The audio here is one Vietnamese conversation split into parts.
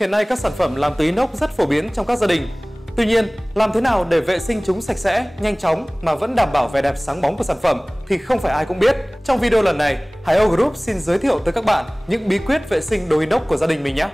Hiện nay các sản phẩm làm từ inox rất phổ biến trong các gia đình. Tuy nhiên, làm thế nào để vệ sinh chúng sạch sẽ, nhanh chóng mà vẫn đảm bảo vẻ đẹp sáng bóng của sản phẩm thì không phải ai cũng biết. Trong video lần này, Hải Âu Group xin giới thiệu tới các bạn những bí quyết vệ sinh đồ inox của gia đình mình nhé.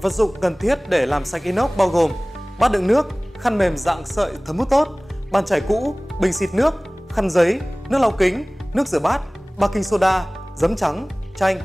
Vật dụng cần thiết để làm sạch inox bao gồm bát đựng nước, khăn mềm dạng sợi thấm hút tốt, bàn chải cũ, bình xịt nước, khăn giấy, nước lau kính, nước rửa bát, baking soda, giấm trắng, chanh.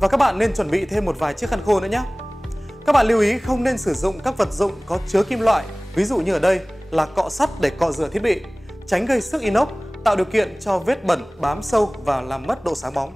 Và các bạn nên chuẩn bị thêm một vài chiếc khăn khô nữa nhé. Các bạn lưu ý không nên sử dụng các vật dụng có chứa kim loại, ví dụ như ở đây là cọ sắt để cọ rửa thiết bị, tránh gây sức inox, tạo điều kiện cho vết bẩn bám sâu và làm mất độ sáng bóng.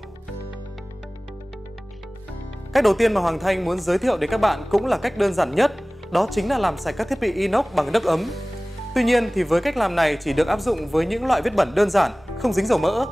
Cách đầu tiên mà Hoàng Thanh muốn giới thiệu đến các bạn cũng là cách đơn giản nhất, đó chính là làm sạch các thiết bị inox bằng nước ấm. Tuy nhiên thì với cách làm này chỉ được áp dụng với những loại vết bẩn đơn giản, không dính dầu mỡ.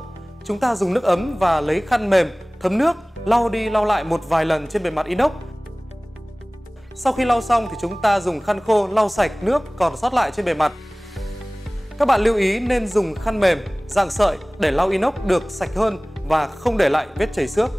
Chúng ta dùng nước ấm và lấy khăn mềm, thấm nước, lau đi lau lại một vài lần trên bề mặt inox sau khi lau xong thì chúng ta dùng khăn khô lau sạch nước còn sót lại trên bề mặt. Các bạn lưu ý nên dùng khăn mềm, dạng sợi để lau inox được sạch hơn và không để lại vết chảy xước.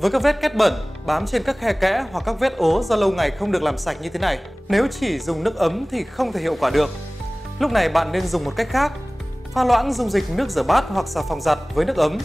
Với các vết kết bẩn bám trên các khe kẽ hoặc các vết ố do lâu ngày không được làm sạch như thế này, nếu chỉ dùng nước ấm thì không thể hiệu quả được. Lúc này bạn nên dùng một cách khác. Pha loãng dung dịch nước rửa bát hoặc xà phòng giặt với nước ấm.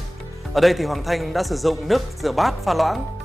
Ở đây thì Hoàng Thanh đã sử dụng nước rửa bát pha loãng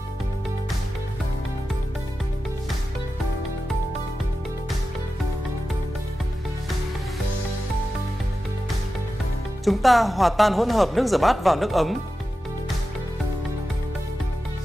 Chúng ta hòa tan hỗn hợp nước rửa bát vào nước ấm.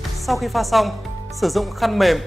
Sau khi pha xong, sử dụng khăn mềm,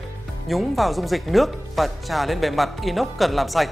nhúng vào dung dịch nước và trà lên bề mặt inox cần làm sạch.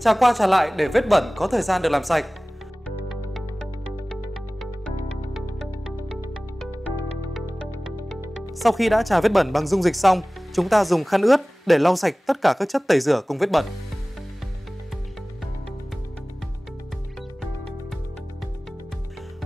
Trà qua trà lại để vết bẩn có thời gian được làm sạch. Sau khi đã trà vết bẩn bằng dung dịch xong, chúng ta dùng khăn ướt để lau sạch tất cả các chất tẩy rửa cùng vết bẩn.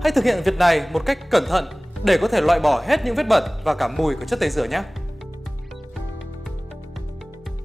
Hãy thực hiện việc này một cách cẩn thận để có thể loại bỏ hết những vết bẩn và cả mùi của chất tẩy rửa nhé.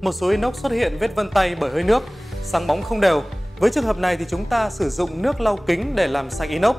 Một số inox xuất hiện vết vân tay bởi hơi nước, sáng bóng không đều. Với trường hợp này thì chúng ta sử dụng nước lau kính để làm sạch inox.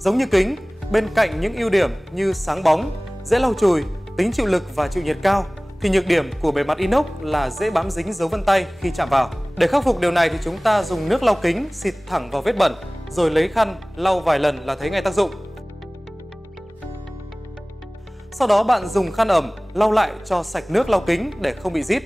Giống như kính, bên cạnh những ưu điểm như sáng bóng, dễ lau chùi, tính chịu lực và chịu nhiệt cao thì nhược điểm của bề mặt inox là dễ bám dính dấu vân tay khi chạm vào. Để khắc phục điều này thì chúng ta dùng nước lau kính xịt thẳng vào vết bẩn rồi lấy khăn lau vài lần là thấy ngay tác dụng. Sau đó bạn dùng khăn ẩm lau lại cho sạch nước lau kính để không bị rít.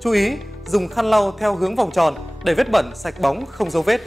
Chú ý dùng khăn lau theo hướng vòng tròn để vết bẩn sạch bóng không dấu vết.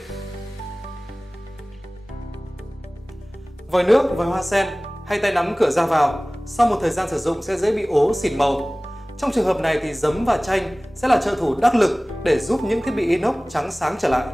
Vòi nước, vòi hoa sen hay tay nắm cửa ra vào sau một thời gian sử dụng sẽ dễ bị ố xỉn màu trong trường hợp này thì giấm và chanh sẽ là trợ thủ đắc lực để giúp những thiết bị inox trắng sáng trở lại.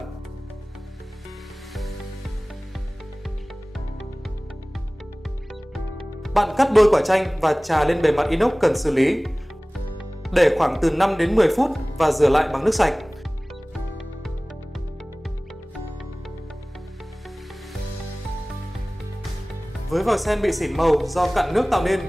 Bạn cắt đôi quả chanh và trà lên bề mặt inox cần xử lý. Để khoảng từ 5 đến 10 phút và rửa lại bằng nước sạch. Với vòi sen bị xỉn màu do cặn nước tạo nên,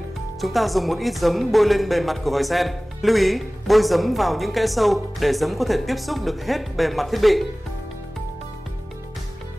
chúng ta dùng một ít giấm bôi lên bề mặt của vòi sen. Lưu ý, bôi giấm vào những kẽ sâu để giấm có thể tiếp xúc được hết bề mặt thiết bị.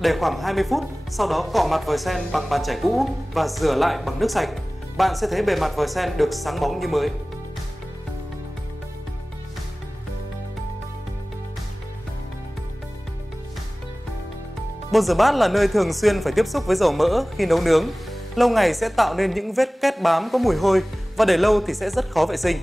Để khoảng 20 phút, sau đó cọ mặt vòi sen bằng bàn chải cũ và rửa lại bằng nước sạch. Bạn sẽ thấy bề mặt vòi sen được sáng bóng như mới. Bồn rửa bát là nơi thường xuyên phải tiếp xúc với dầu mỡ khi nấu nướng lâu ngày sẽ tạo nên những vết kết bám có mùi hôi và để lâu thì sẽ rất khó vệ sinh.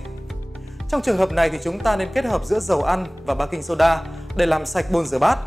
Trong trường hợp này thì chúng ta nên kết hợp giữa dầu ăn và baking soda để làm sạch bồn rửa bát.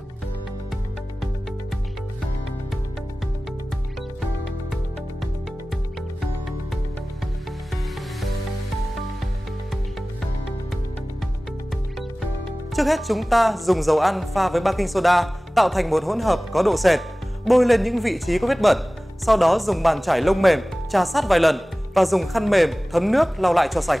Trước hết chúng ta dùng dầu ăn pha với baking soda tạo thành một hỗn hợp có độ sệt, bôi lên những vị trí có vết bẩn sau đó dùng bàn chải lông mềm trà sát vài lần và dùng khăn mềm thấm nước lau lại cho sạch.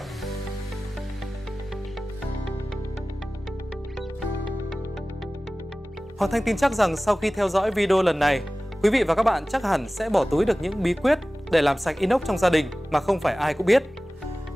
Hoàng Thanh tin chắc rằng sau khi theo dõi video lần này, quý vị và các bạn chắc hẳn sẽ bỏ túi được những bí quyết để làm sạch inox trong gia đình mà không phải ai cũng biết.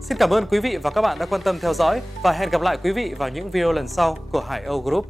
Xin cảm ơn quý vị và các bạn đã quan tâm theo dõi và hẹn gặp lại quý vị vào những video lần sau của Hải Âu Group.